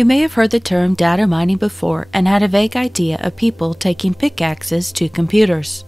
You may have heard the term data mining before and had a vague idea of people taking pickaxes to computers.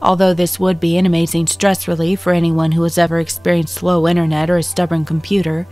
Although this would be an amazing stress relief for anyone who has ever experienced slow internet or a stubborn computer,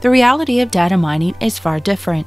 the reality of data mining is far different.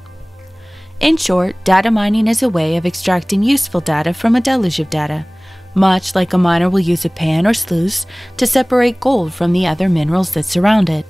In short, data mining is a way of extracting useful data from a deluge of data, much like a miner will use a pan or sluice to separate gold from the other minerals that surround it.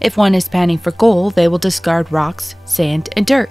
If one is panning for gold, they will discard rocks, sand, and dirt.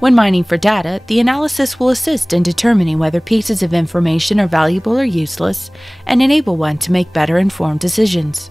When mining for data, the analysis will assist in determining whether pieces of information are valuable or useless and enable one to make better informed decisions.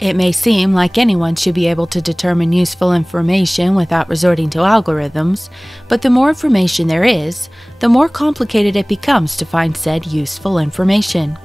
It may seem like anyone should be able to determine useful information without resorting to algorithms, but the more information there is, the more complicated it becomes to find said useful information.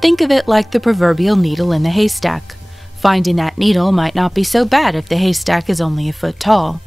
Think of it like the proverbial needle in the haystack. Finding that needle might not be so bad if the haystack is only a foot tall,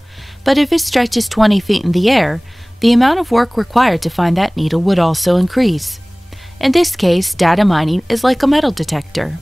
but if it stretches 20 feet in the air, the amount of work required to find that needle would also increase. In this case, data mining is like a metal detector.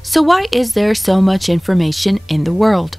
So, why is there so much information in the world?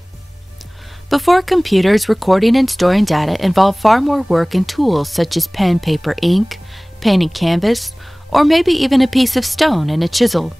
Before computers, recording and storing data involved far more work and tools such as pen, paper, ink, painted canvas, or maybe even a piece of stone and a chisel.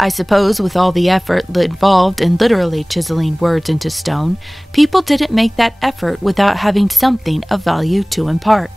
I suppose with all the effort involved in literally chiseling words into stone, people didn't make that effort without having something of value to impart.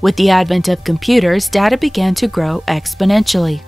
With the advent of computers, data began to grow exponentially.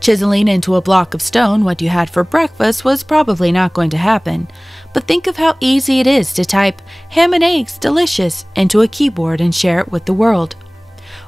Chiseling into a block of stone what you had for breakfast was probably not going to happen, but think of how easy it is to type ham and eggs delicious into a keyboard and share it with the world.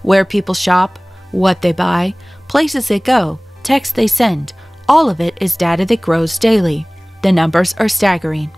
Where people shop, what they buy, places they go, texts they send, all of it is data that grows daily. The numbers are staggering.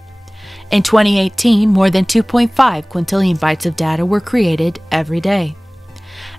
In 2018, more than 2.5 quintillion bytes of data were created every day.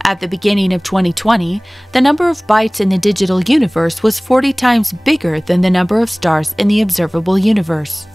At the beginning of 2020, the number of bytes in the digital universe was 40 times bigger than the number of stars in the observable universe.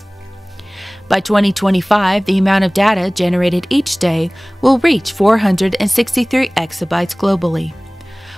By 2025, the amount of data generated each day will reach 463 exabytes globally.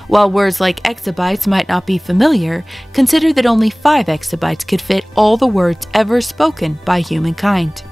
While words like exabytes might not be familiar, consider that only 5 exabytes could fit all the words ever spoken by humankind.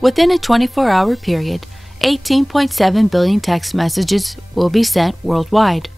Within a 24 hour period, 18.7 billion text messages will be sent worldwide.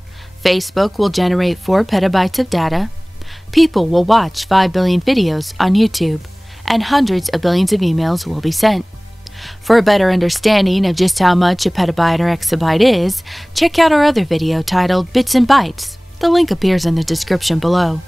Facebook will generate 4 petabytes of data. People will watch 5 billion videos on YouTube, and hundreds of billions of emails will be sent. For a better understanding of just how much a petabyte or exabyte is, check out our other video titled Bits and Bytes. The link appears in the description below.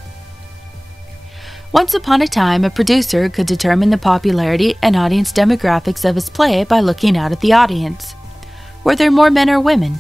Once upon a time, a producer could determine the popularity and audience demographics of his play by looking out at the audience. Were there more men or women?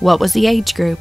What was the age group?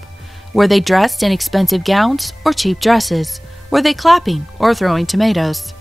Were they dressed in expensive gowns or cheap dresses? Were they clapping or throwing tomatoes?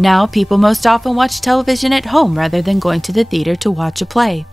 Now, people most often watch television at home rather than going to the theater to watch a play.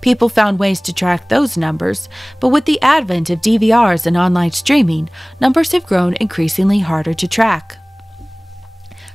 People found ways to track those numbers, but with the advent of DVRs and online streaming, numbers have grown increasingly harder to track.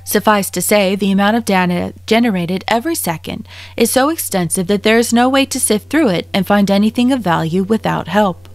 Suffice to say, the amount of data generated every second is so extensive that there is no way to sift through it and find anything of value without help.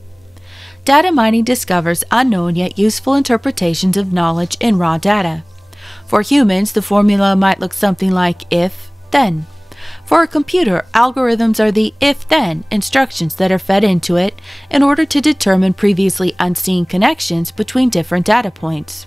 Data mining discovers unknown yet useful interpretations of knowledge in raw data. For humans, the formula might look something like if, then. For a computer, algorithms are the if then instructions that are fed into it in order to determine previously unseen connections between different data points.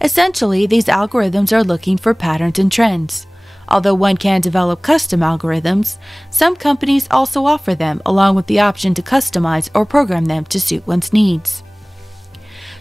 Essentially, these algorithms are looking for patterns and trends. Although one can develop custom algorithms, some companies also offer them along with the option to customize or program them to suit one's needs.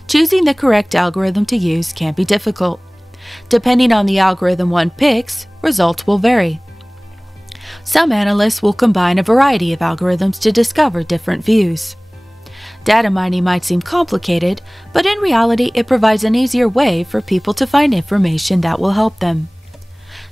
Choosing the correct algorithm to use can be difficult. Depending on the algorithm one picks, results will vary. Some analysts will combine a variety of algorithms to discover different views. Data mining might seem complicated, but in reality, it provides an easier way for people to find information that will help them.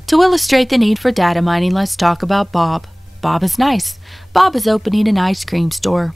To illustrate the need for data mining, let's talk about Bob. Bob is nice. Bob is opening an ice cream store.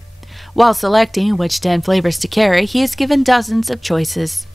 While selecting which 10 flavors to carry, he is given dozens of choices.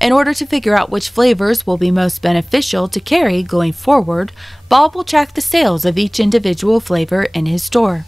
In order to figure out which flavors will be most beneficial to carry going forward, Bob will track the sales of each individual flavor in his store.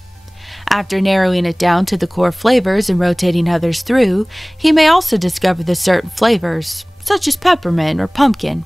After narrowing it down to the core flavors and rotating others through, he may also discover that certain flavors, such as peppermint or pumpkin,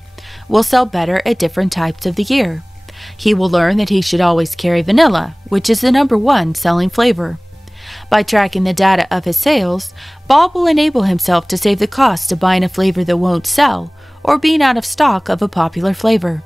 will sell better at different types of the year. He will learn that he should always carry vanilla, which is the number one selling flavor. By tracking the data of his sales, Bob will enable himself to save the cost of buying a flavor that won't sell or being out of stock of a popular flavor.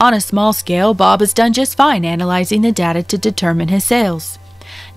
On a small scale, Bob has done just fine analyzing the data to determine his sales.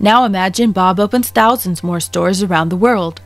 Now imagine Bob opens thousands more stores around the world.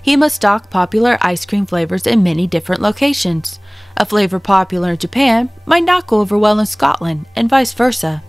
He must stock popular ice cream flavors in many different locations. A flavor popular in Japan might not go over well in Scotland, and vice versa.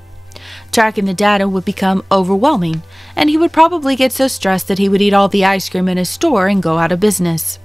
Tracking the data would become overwhelming, and he would probably get so stressed that he would eat all the ice cream in his store and go out of business.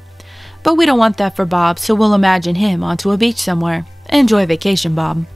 But we don't want that for Bob, so we'll imagine him onto a beach somewhere. Enjoy vacation, Bob.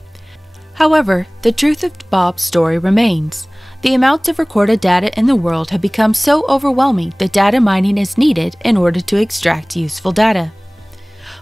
However, the truth of Bob's story remains. The amounts of recorded data in the world have become so overwhelming that data mining is needed in order to extract useful data.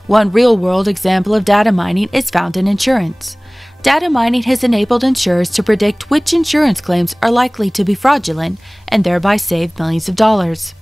One real world example of data mining is found in insurance. Data mining has enabled insurers to predict which insurance claims are likely to be fraudulent and thereby save millions of dollars.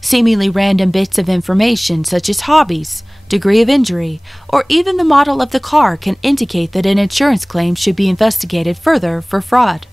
Seemingly random bits of information, such as hobbies, degree of injury, or even the model of the car, can indicate that an insurance claim should be investigated further for fraud.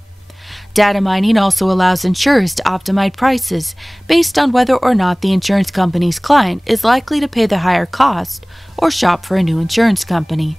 Data mining also allows insurers to optimize prices based on whether or not the insurance company's client is likely to pay the higher cost or shop for a new insurance company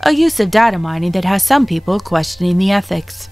a use of data mining that has some people questioning the ethics.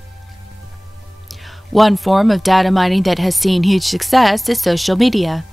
One form of data mining that has seen huge success is social media.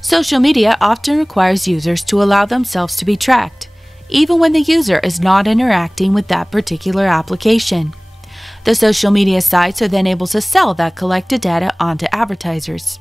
Social media often requires users to allow themselves to be tracked, even when the user is not interacting with that particular application. The social media sites are then able to sell that collected data onto advertisers.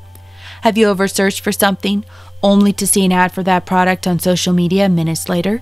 Have you ever searched for something only to see an ad for that product on social media minutes later?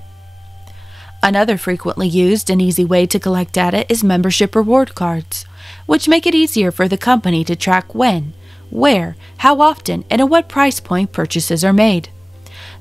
Another frequently used and easy way to collect data is membership reward cards, which make it easier for the company to track when, where, how often, and at what price point purchases are made.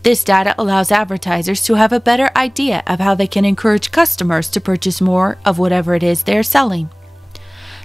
This data allows advertisers to have a better idea of how they can encourage customers to purchase more of whatever it is they are selling.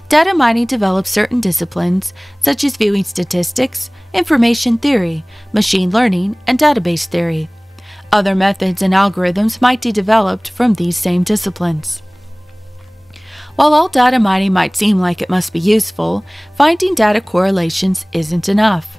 Data mining develops certain disciplines such as viewing statistics, information theory, machine learning, and database theory. Other methods and algorithms might be developed from these same disciplines. While all data mining might seem like it must be useful, finding data correlations isn't enough.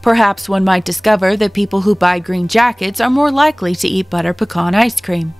Perhaps one might discover that people who buy green jackets are more likely to eat butter pecan ice cream,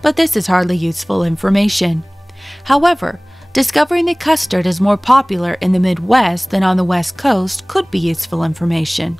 but this is hardly useful information. However, discovering that custard is more popular in the Midwest than on the West Coast could be useful information.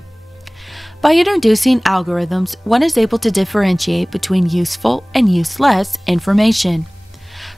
By introducing algorithms, one is able to differentiate between useful and useless information.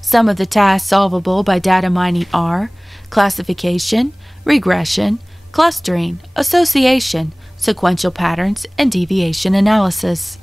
Some of the tasks solvable by data mining are classification, regression, clustering, association, sequential patterns, and deviation analysis.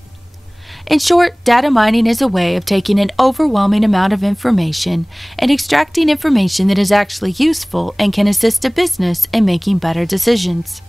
In short, data mining is a way of taking an overwhelming amount of information and extracting information that is actually useful and can assist a business in making better decisions.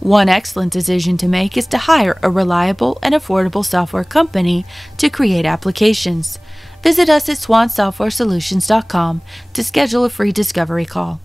One excellent decision to make is to hire a reliable and affordable software company to create applications. Visit us at swansoftwaresolutions.com to schedule a free discovery call.